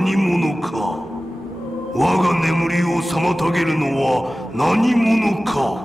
何者か。我が眠りを妨げるのは何者か。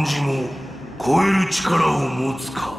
ほう何時も超える力を持つか。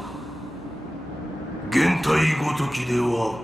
現体ごときでは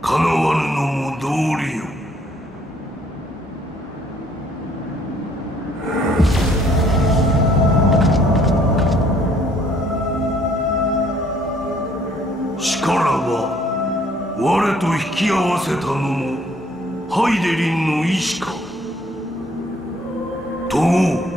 かなわぬのも道理よ。しからば我と引き合わせたのもハイデリンの意志か。と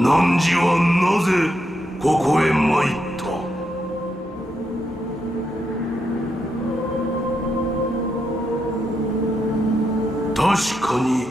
汝はなぜここへ参った？確かに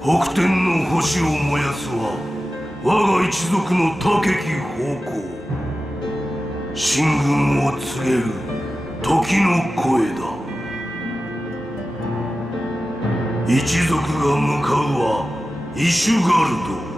北天の星を燃やすは我が一族の高き方向進軍を告げる時の声だ。一族が向かうはイシュガルド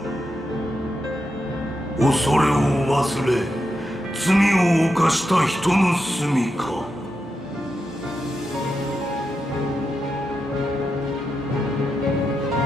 恐れを忘れ罪を犯した人の住か。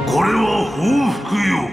これは報復よ。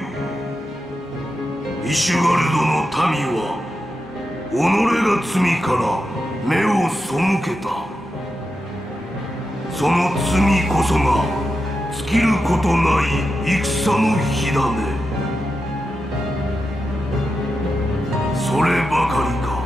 イシュガルドの民は己が罪から目を背けた。その罪こそが尽きることない戦の火種。そればかりか。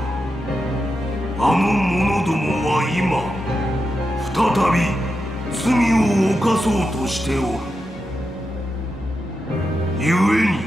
あの者どもは今再び罪を犯そうとしておる。故に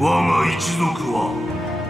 我が一族は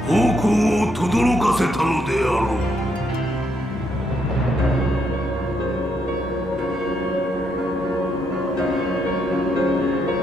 方向を轟かせたのであろ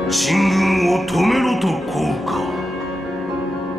う。進軍を止めろとこうか。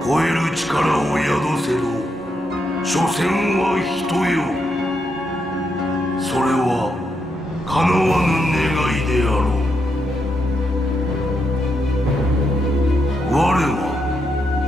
超える力を宿せど所詮は人よ。それは叶わぬ願いであろう。我は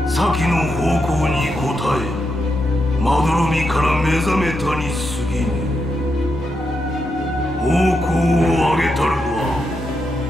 先の方向に答えまどろみから目覚めたに過ぎぬ。方向を上げたるは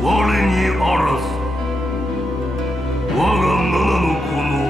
我にあらず。我が七の子の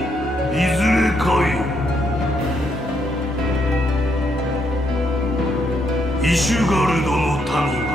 イシュガルドの民が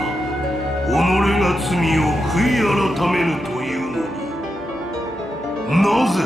己が罪を悔い改めるというのになぜ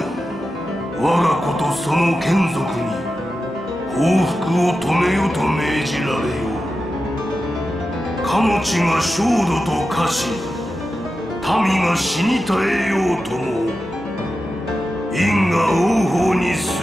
我が子とその眷属に報復を止めよと命じられよう。かの地が焦土と化し民が死に絶えようとも因果応報に過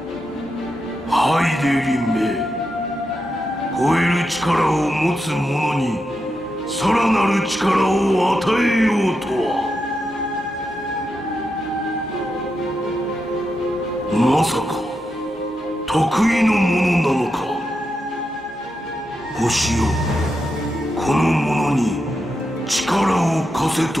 せと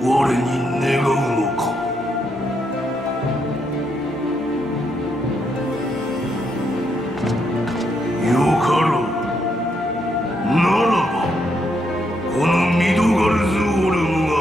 我に願うのか。よかろうならばこのミドガルズオルムが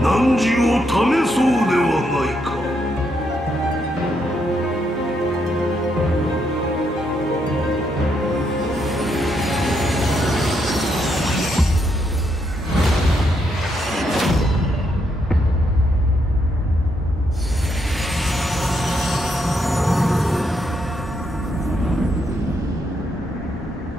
汝を試そうではないか。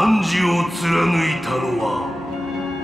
汝を貫いたのは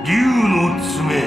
竜の爪。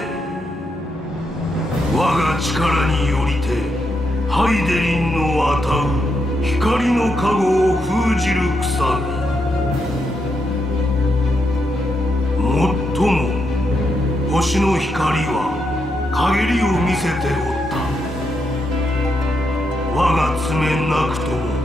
我が力によりてハイデリンのあたう光の加護を封じる草もっとも星の光は陰りを見せておった。我が爪なくとも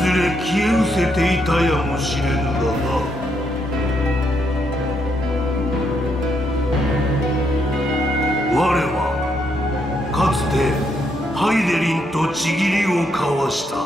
ずれ消え失せていたやもしれぬがな我はかつてハイデリンとちぎりを交わした。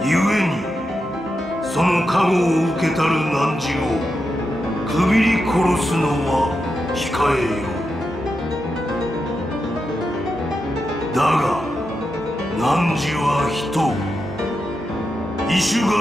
故にその加護を受けたる汝をくびり殺すのは控えよだ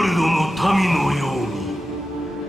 ルドの民のように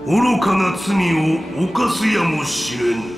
愚かな罪を犯すやもしれぬ。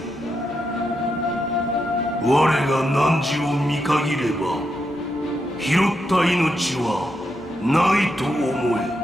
我が汝を見限れば拾った命はないと思え。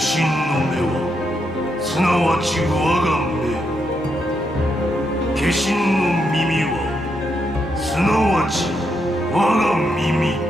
身の目はすなわち我が目。化身の耳はすなわち我が耳。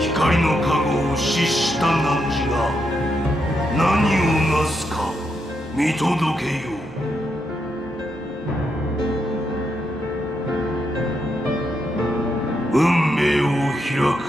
光の加護を失した汝が何をなすか見届けよう。運命を開く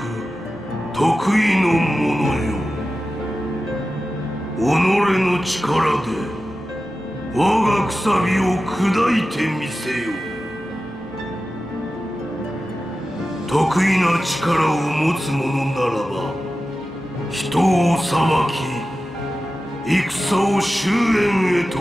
得意の者よ。の力で我がくさびを砕いてみせよう。得意な力を持つ者ならば人を裁き戦を終焉へと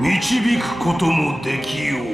導くこともできよう。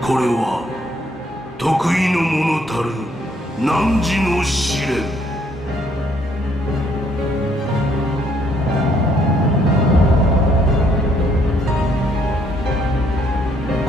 これは得意の者たる汝の試練。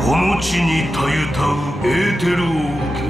この地にたゆたうエーテルを受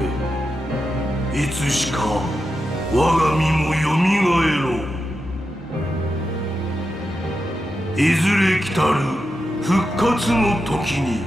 けいつしか我が身もよみがえろ。ういずれ来たる復活の時に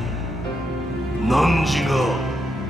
汝が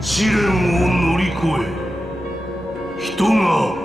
試練を乗り越え人が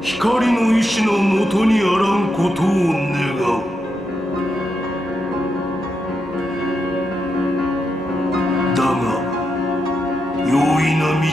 光の意志のもとにあらんことを願う。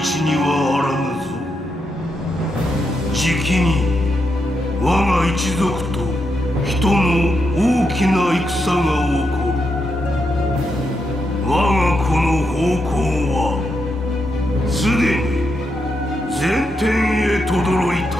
一にはあらぬぞ。じきに我が一族と人の大きな戦が起こる。我が子の方向はすでに前天へとどろいた。